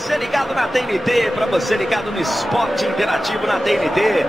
você ligado na TNT, para você ligado no esporte interativo na TNT.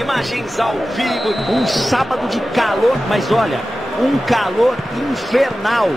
Imagens ao vivo. Um sábado de calor, mas olha, um calor infernal.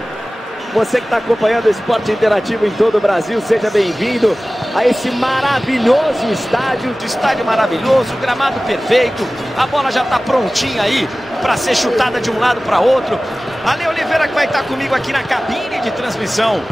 Você que está acompanhando o esporte interativo em todo o Brasil, seja bem-vindo a esse maravilhoso estádio. Estádio maravilhoso, gramado perfeito. A bola já está prontinha aí para ser chutada de um lado para outro. Ale Oliveira que vai estar comigo aqui na cabine de transmissão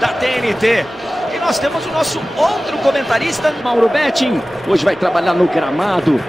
da TNT. E nós temos o nosso outro comentarista, Mauro Betting. Hoje vai trabalhar no gramado,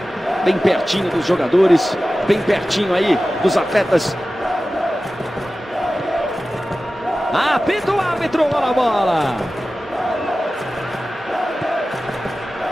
bem pertinho dos jogadores, bem pertinho aí dos atletas. Apita o árbitro, bola bola.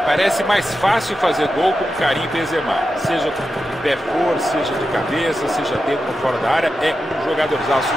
Parece mais fácil fazer gol com Karim Benzema. Seja de pé for, seja de cabeça, seja dentro ou fora da área. É um jogadorzaço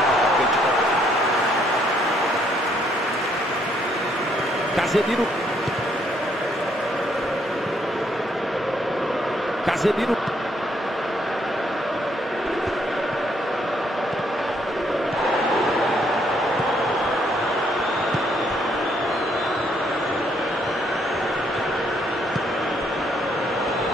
Casemiro. Casemiro.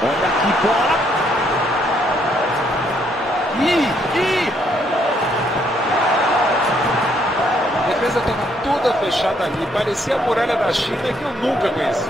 Olha que bola. Ih, ih! A defesa estava toda fechada Parecia a muralha da China que eu nunca conheci.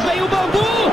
Vem o Bangu!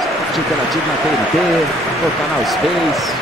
Esporte Interativo na TNT, no canal Space,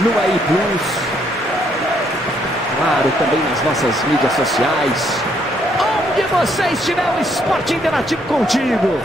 no AI Plus. Claro, também nas nossas mídias sociais. Onde você estiver, o Esporte Interativo contigo.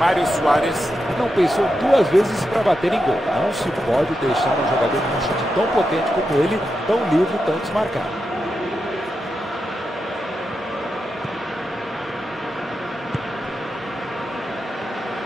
Mário Soares não pensou duas vezes para bater em gol. Não se pode deixar um jogador com um chute tão potente como ele, tão livre, tão desmarcado.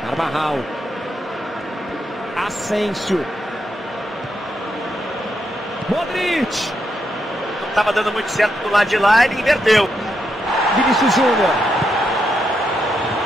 Carvajal. Asensio. Modric. Não estava dando muito certo do lado de lá, ele inverteu. Vinícius Júnior.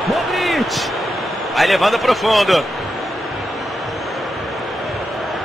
Modric. Vai levando pro fundo.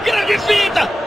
Grande finta!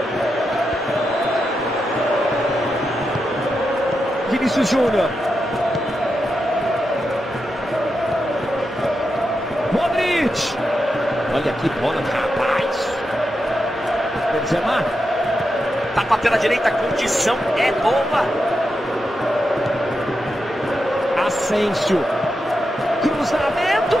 Cruzamento.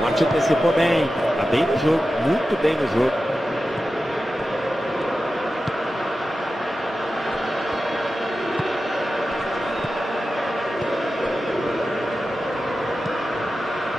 Norte antecipou bem. Tá bem no jogo. Muito bem no jogo.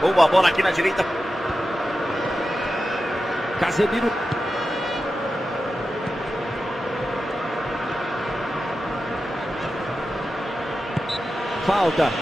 Boa bola aqui na direita. Casemiro. Falta.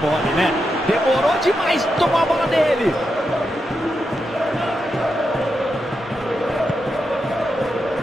Né? Demorou demais, tomou a bola dele.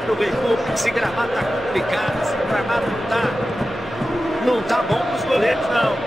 Aproveitou, esse gramado tá complicado, esse gramado não tá, não tá bom pros goleiros não.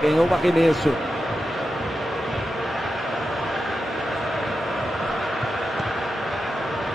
Ganhou o arremesso.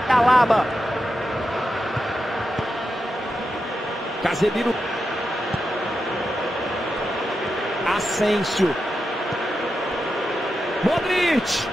Alaba. Casemiro. Asensio. Modric.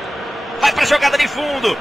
Vai pra jogada de fundo.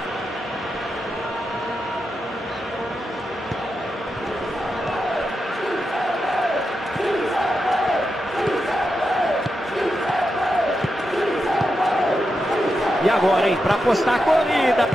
E agora, hein? Pra apostar a corrida.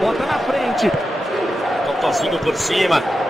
Bota na frente. Totozinho por cima.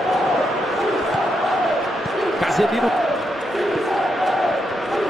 Casemiro.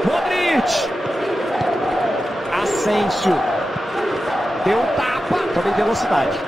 Modric. Asensio. Deu tapa. Também velocidade.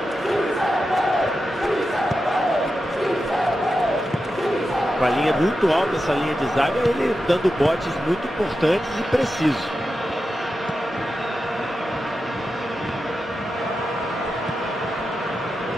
Com a linha muito alta, essa linha de zaga, ele dando botes muito importantes e precisos.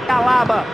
Alaba.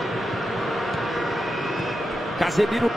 Casemiro.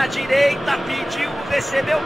Na direita, pediu, recebeu.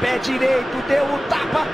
Pé direito, deu o tapa.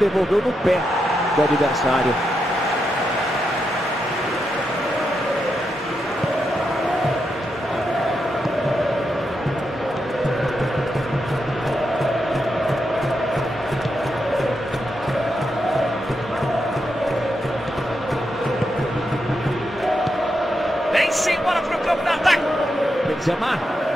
Devolveu no pé do adversário.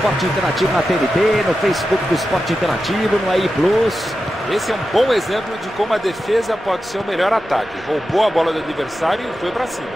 Esporte Interativo na TNT, no Facebook do Esporte Interativo, no AI Plus. Esse é um bom exemplo de como a defesa pode ser o melhor ataque. Roubou a bola do adversário e foi para cima.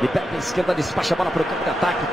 De pé pra esquerda, despacha a bola para o campo de ataque.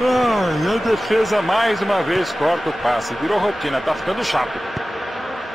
Ai, a defesa mais uma vez corta o passe. Virou rotina, tá ficando chato.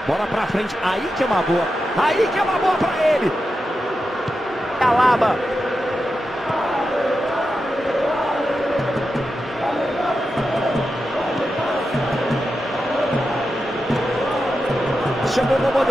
Bola pra frente, aí que é uma boa. Aí que é uma boa pra ele.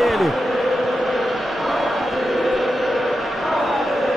Dele.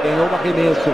Ganhou o arremesso.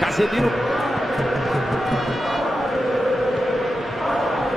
Casemiro.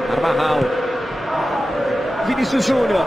Carvajal. Vinícius Júnior.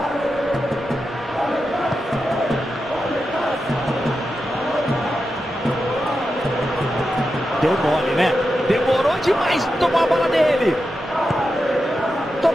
Deu mole, né? Demorou demais. Tomou a bola dele.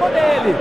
Tomou dele.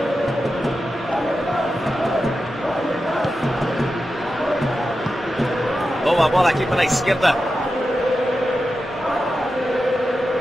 Boa bola aqui pela esquerda.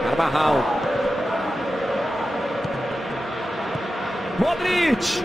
Carvajal. Modric.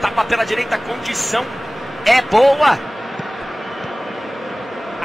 Tapa pela direita, condição é boa.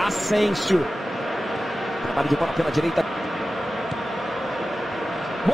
Asensio. Trabalho de bola pela direita.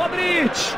Modric.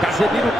Casemiro.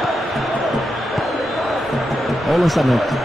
Olha o lançamento.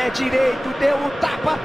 Pé direito, deu o tapa.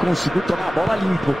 Conseguiu tomar a bola limpo.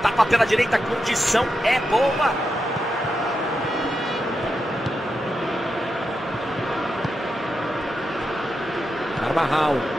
Tapa pela direita, condição é boa. Carvajal.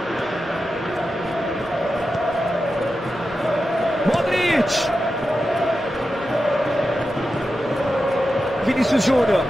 Vinícius Júnior.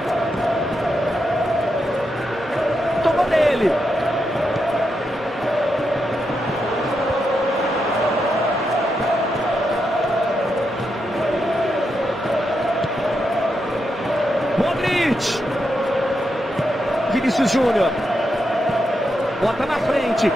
Toma nele. Modric. Vinícius Júnior. Bota na frente.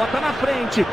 Bota na frente.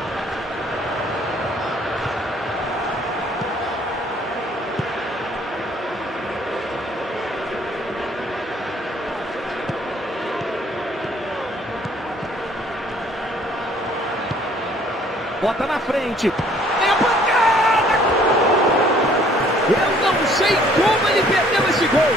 Bota na frente. Vem a pancada! Eu não sei como ele perdeu esse gol.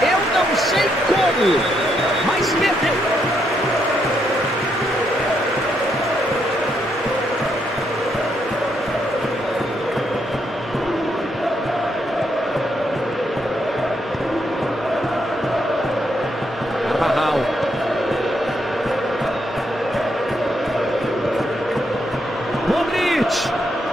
Eu não sei como,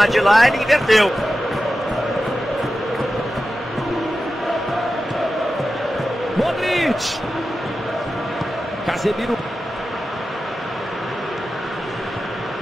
lado de lá, ele inverteu. Modric. Casemiro.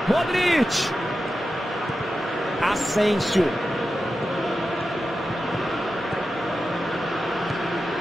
Modric. Asensio.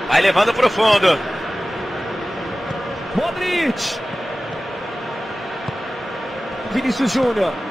Vai levando pro fundo. Modric. Vinícius Júnior.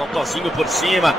Totozinho por cima.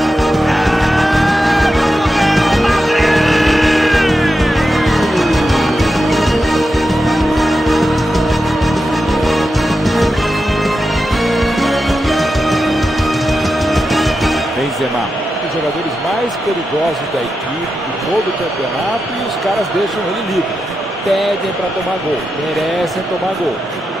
Tomar gol, merecem tomar gol.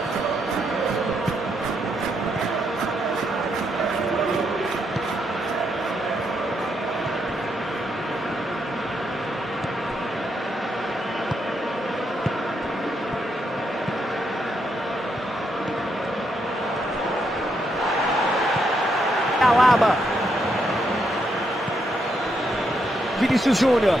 Júnior.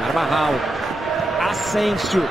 Carvajal. Asensio.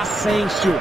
Asensio.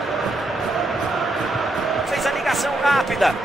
Fez a ligação rápida.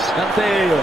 Escanteio.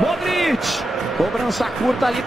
Modric. Cobrança curta ali.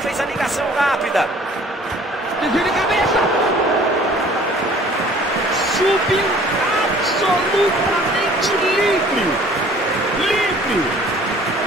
Fez a ligação rápida. Desvio de cabeça. Subiu absolutamente livre. Livre.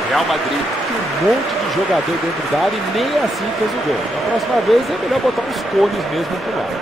Real Madrid. Um monte de jogador dentro da área e nem assim fez o gol. Na próxima vez é melhor botar uns cones mesmo pro lado.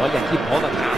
Olha que bola, rapaz.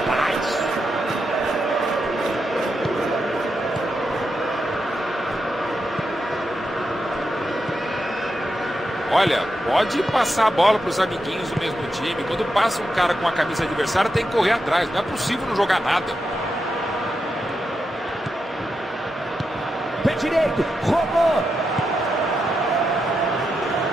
Olha, pode passar a bola para os amiguinhos do mesmo time. Quando passa um cara com a camisa adversária, tem que correr atrás. Não é possível não jogar nada.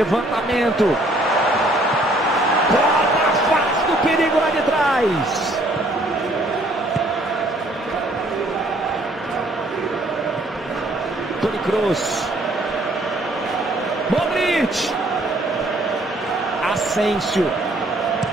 Levantamento. Bola afasta o perigo lá de trás. Tony. Modric. Modric. Asensio.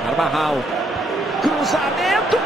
Carvajal. Cruzamento.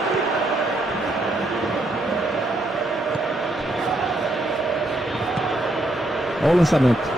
Olha o lançamento.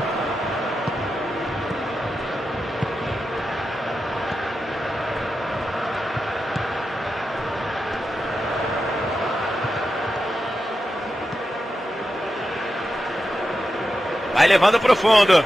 Levando pro fundo.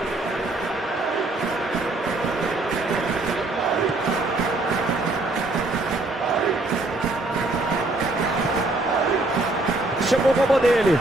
Chegou o robô dele.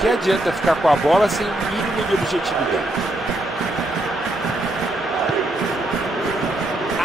Que adianta ficar com a bola sem mínimo de objetividade?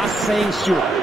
Asensio.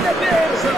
Defesa.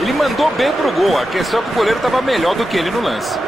Ele mandou bem pro gol. A questão é que o goleiro estava melhor do que ele no lance.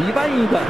Viva ainda.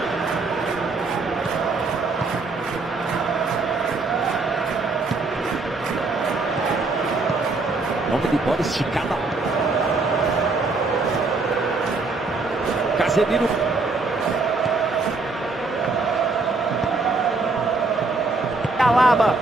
De bola esticada. Casemiro. Alaba.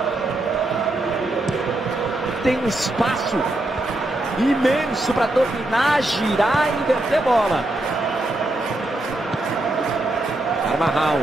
Tem um espaço imenso para dominar, girar e inverter bola. Carvajal.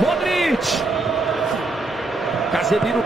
Modric. Casemiro.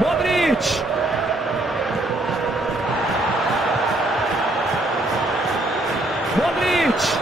Modric. Modric.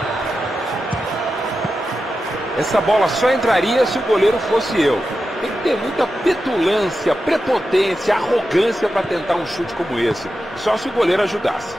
Essa bola só entraria se o goleiro fosse eu. Ter muita petulância, prepotência, arrogância para tentar um chute como esse. Só se o goleiro ajudasse.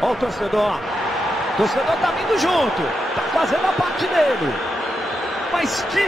Olha o torcedor. O torcedor tá vindo junto. Tá fazendo a parte dele. Mas que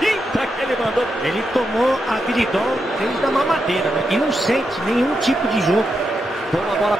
finta que ele mandou. Ele tomou a habilidade desde a mamadeira, né? E não sente nenhum tipo de jogo. Boa bola.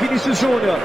Vinícius Júnior.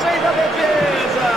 Fez a defesa.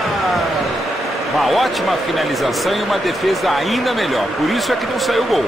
Uma ótima finalização e uma defesa ainda melhor. Por isso é que não saiu gol.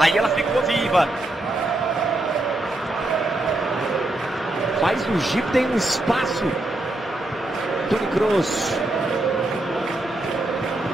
Aí ela ficou viva. Faz o Jeep, tem um espaço. Tony Kroos.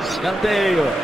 Escanteio.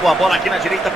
Boa bola aqui na direita.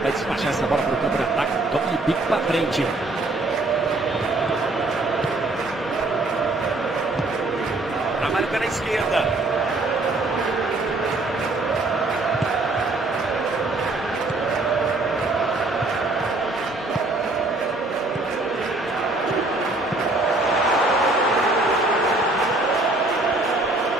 Vai despachar essa bola pro campo de ataque. Toque de bico pra frente.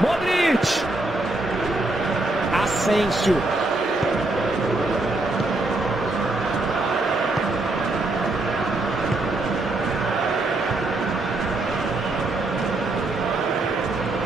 Modric. Asensio.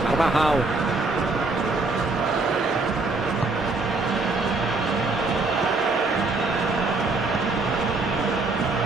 Carvajal.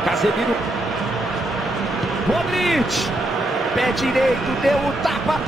Casemiro. Modric. Pé direito, deu o tapa.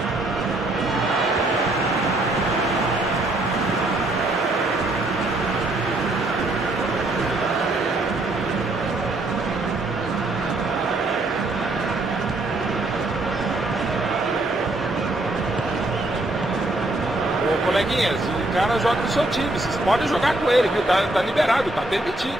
Ô, coleguinhas, o cara joga no seu time. Vocês podem jogar com ele, viu? Tá, tá liberado, tá permitido.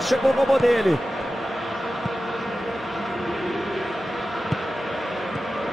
Chegou o robô dele.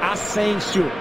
Asensio.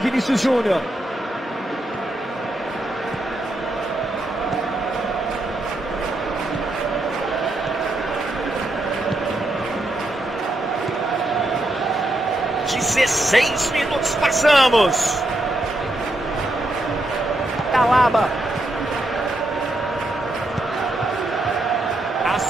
Vinícius Júnior. Dezesseis minutos passamos.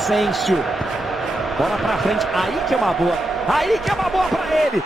Asensio. Bola pra frente. Aí que é uma boa. Aí que é uma boa pra ele.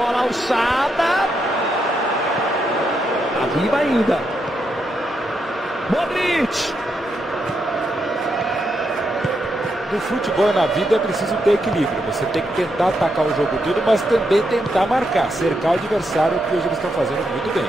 Bola alçada. Tá viva ainda. Modric. No futebol e na vida é preciso ter equilíbrio. Você tem que tentar atacar o jogo todo, mas também tentar marcar, cercar o adversário, que hoje eles estão fazendo muito bem.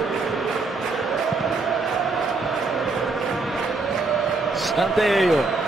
Escanteio.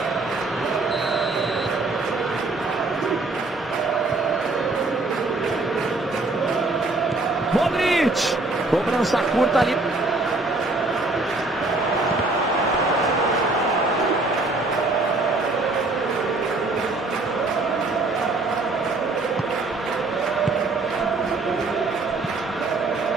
Cobrança curta ali.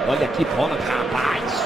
Olha que bola, rapaz.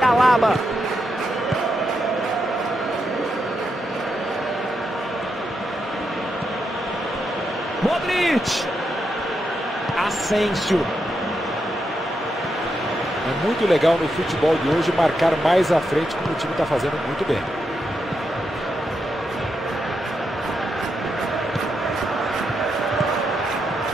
Calaba. Modric. Asensio. Muito legal no futebol de hoje marcar mais à frente, como o time está fazendo muito bem.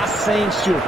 Asensio.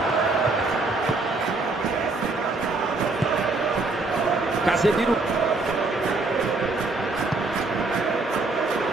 Casemiro.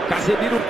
Casemiro.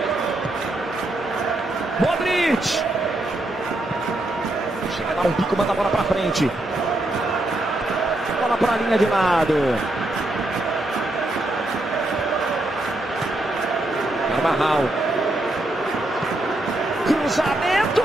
Modric. Chega a dar um pico, manda a bola pra frente. Bola pra linha de lado. Carvajal. Cruzamento.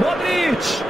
Modric.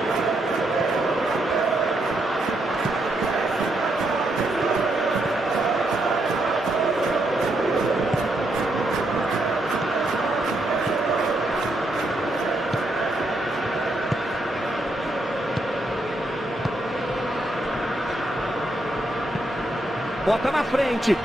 Bota na frente.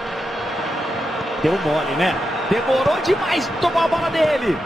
Deu mole, né? Demorou demais. Tomou a bola dele.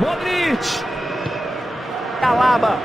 Modric. Calaba.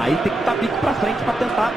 Aí tem que dar bico pra frente para tentar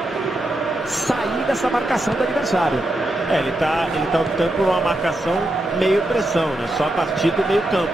sair dessa marcação do adversário. É, ele tá, ele tá optando por uma marcação meio pressão, né? Só a partir do meio campo.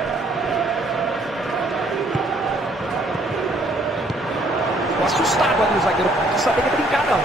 Ficou assustado ali zagueiro. Não sabia de brincar, não.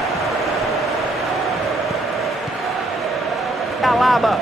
Calaba.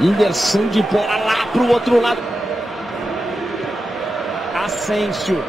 Inversão de bola lá pro outro lado. Asensio.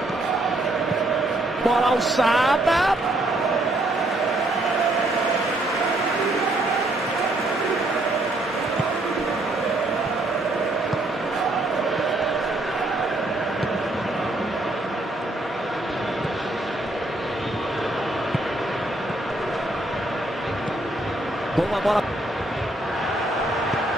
Bola alçada. Boa bola.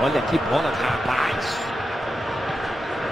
Olha que bola, rapaz.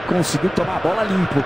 Conseguiu tomar a bola limpo.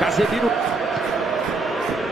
Casemiro.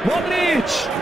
Modric.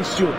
Asensio.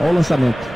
Olha o lançamento.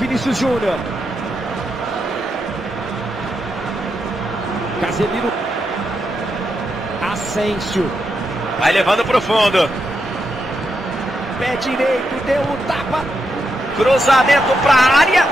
Vinícius Júnior. Casemiro. Asensio. Vai levando pro fundo. Pé direito, deu o tapa. Cruzamento pra área.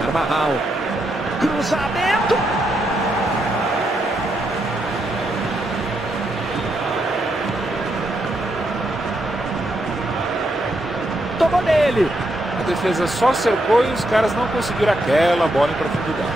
Carvajal. Cruzamento. Tomou nele. A defesa só cercou e os caras não conseguiram aquela bola em profundidade.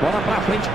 Bola pra frente.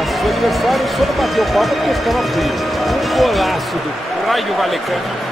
Passos. O adversário só não bateu palma porque ficava frio. Um golaço do Raio Valecano.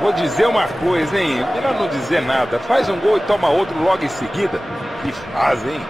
Vou dizer uma coisa, hein? Melhor não dizer nada. Faz um gol e toma outro logo em seguida. Que faz, hein?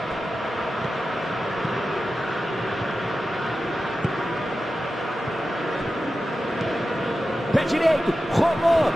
Pé direito, rolou.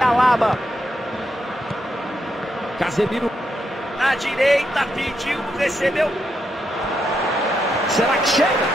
Alaba. Casemiro. Na direita, pediu, recebeu. Será que chega?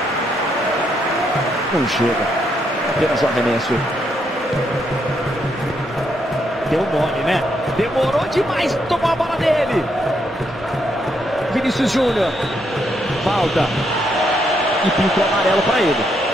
Não chega. Apenas o arremesso. Deu nome, né? Demorou demais. Tomou a bola dele. Vinícius Júnior. Falta. E pintou amarelo para ele.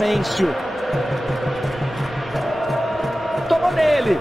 Asensio. Tomou nele.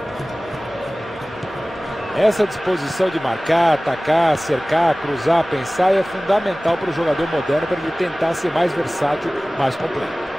Essa disposição de marcar, atacar, cercar, cruzar, pensar é fundamental para o jogador moderno para ele tentar ser mais versátil, mais completo.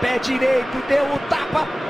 Pé direito, deu o tapa.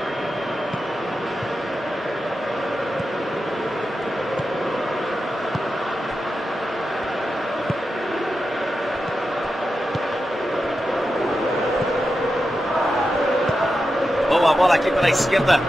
Boa bola aqui pela esquerda.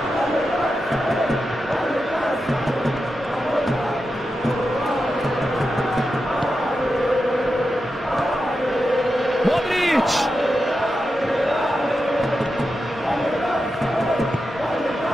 Modric.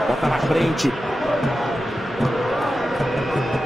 Bota na frente.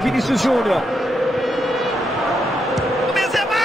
Vinícius Júnior. O Benzema!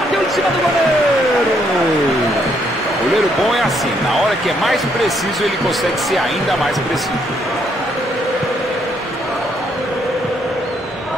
Bateu em cima do goleiro. Goleiro bom é assim, na hora que é mais preciso, ele consegue ser ainda mais preciso.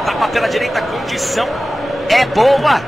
Tapa pela direita, condição é boa.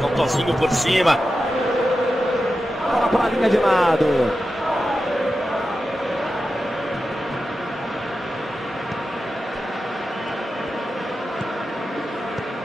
Totozinho por cima. Bola para a linha de lado.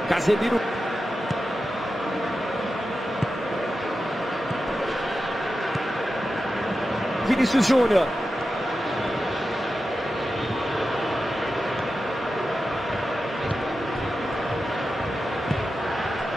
Casemiro. Vinícius Júnior.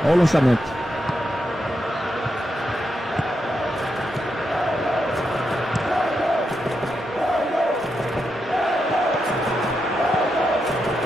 Olha o lançamento.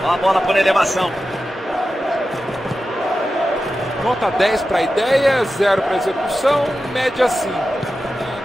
A bola por elevação. Nota 10 para a ideia, 0 para execução, média 5.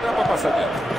Dá para passar dentro.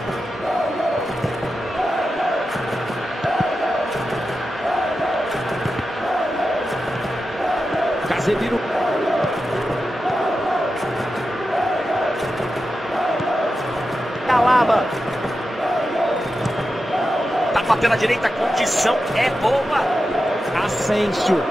Tapa pela direita, condição é boa. Asensio.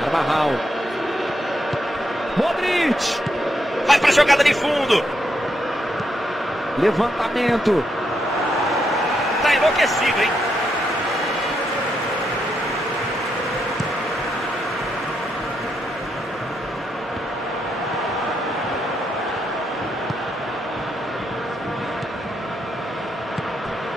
Carvajal. Modric. Vai pra jogada de fundo. Levantamento. Tá enlouquecido, hein?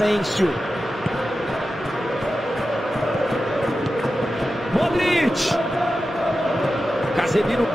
Asensio. Modric. Casemiro.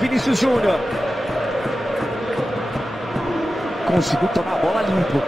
Vinícius Júnior. Conseguiu tomar a bola limpo.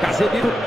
Casemiro.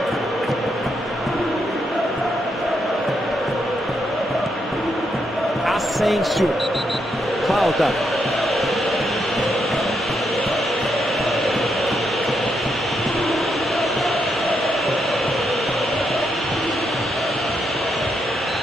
Asensio. Falta.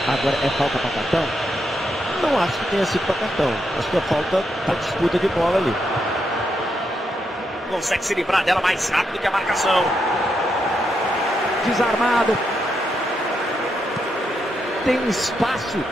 Agora é falta para cartão? Não acho que tenha sido para cartão. Acho que é falta para disputa de bola ali. Consegue se livrar dela mais rápido que a marcação. Desarmado. Tem um espaço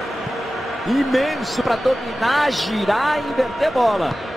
imenso para dominar, girar e inverter bola.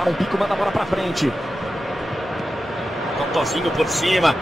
Chega lá um bico, manda a bola pra frente. Totozinho por cima.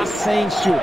Asensio.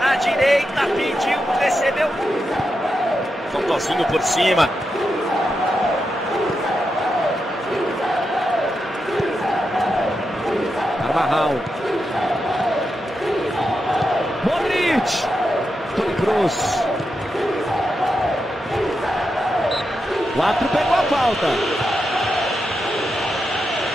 Na direita, pediu, recebeu. Totozinho por cima. Carvajal.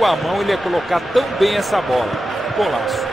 Com a mão ele ia colocar tão bem essa bola. Golaço.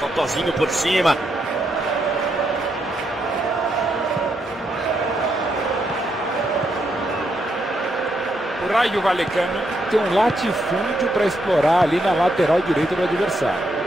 Totozinho por cima. O Raio Valecano Tem um latifúndio para explorar ali na lateral direita do adversário.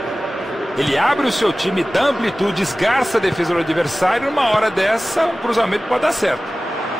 Ele abre o seu time, dá amplitude, esgarça a defesa do adversário. Numa hora dessa, um cruzamento pode dar certo.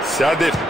Se a defesa